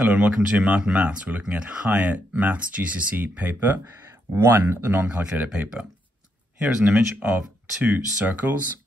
Hello and welcome to Martin Maths. We're looking at higher maths GCSE paper 1, the non-calculator paper. Here's an image of two circles.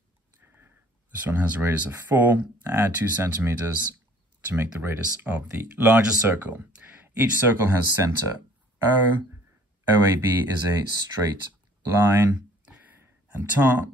This one has a radius of 4. Add 2 centimeters to make the radius of the larger circle. Each circle has center O. OAB is a straight line. And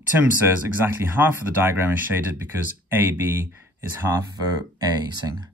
Tim says exactly half of the diagram is shaded because AB is half of OA, saying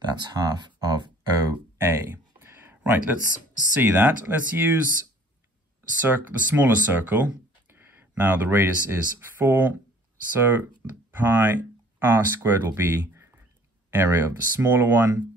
that's half of OA. Right, let's see that. Let's use the smaller circle. Now the radius is 4, so the pi r squared will be area of the smaller one.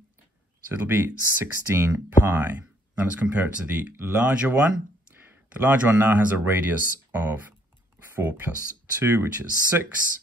So it'll be 16 pi. Now let's compare it to the larger one. The larger one now has a radius of 4 plus 2, which is 6.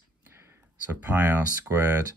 So pi r squared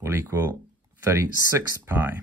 will equal 36 pi.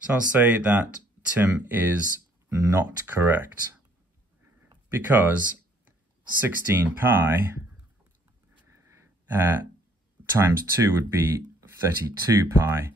So I'll say that Tim is not correct because 16 pi uh, times 2 would be 32 pi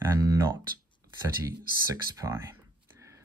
and not 36 pi.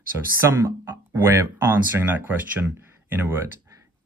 So some way of answering that question in a word.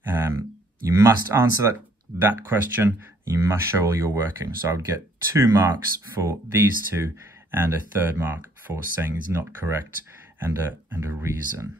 Um, you must answer that, that question. You must show all your working. So I would get two marks for these two and a third mark for saying is not correct and a, and a reason.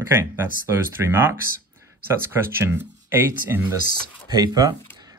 Okay, that's those three marks. So that's question 8 in this paper.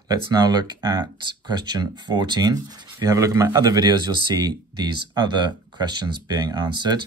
Let's now look at question 14. If you have a look at my other videos, you'll see these other questions being answered.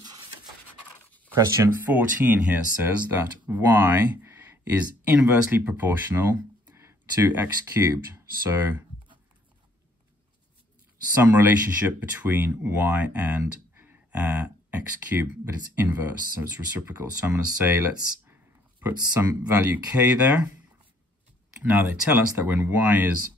Question 14 here says that y is inversely proportional to x cubed. So some relationship between y and uh, x cubed, but it's inverse, so it's reciprocal. So I'm going to say let's put some value k there. Now they tell us that when y is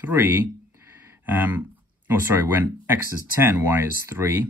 3, um, oh sorry, when x is 10, y is 3.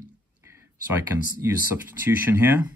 So I can use substitution here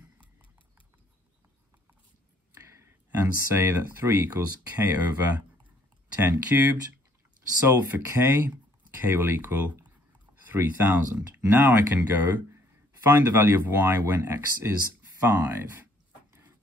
and say that 3 equals k over 10 cubed. Solve for k, k will equal 3000. Now I can go find the value of y when x is 5.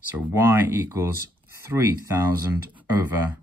So y equals 3000 over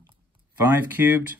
5 cubed.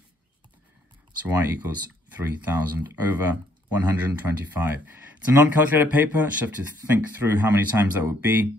So y equals 3000 over 125. It's a non-calculator paper. I Just have to think through how many times that would be.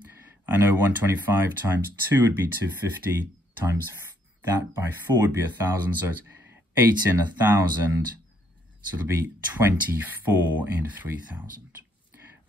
I know 125 times 2 would be 250 times that by 4 would be 1,000. So it's 8 in 1,000 so it'll be 24 in 3,000.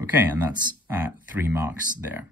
Okay, and that's uh, three marks there.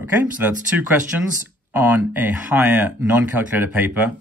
Okay, so that's two questions on a higher non-calculator paper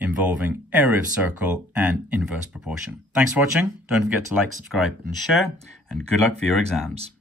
involving area of circle and inverse proportion. Thanks for watching. Don't forget to like, subscribe, and share, and good luck for your exams.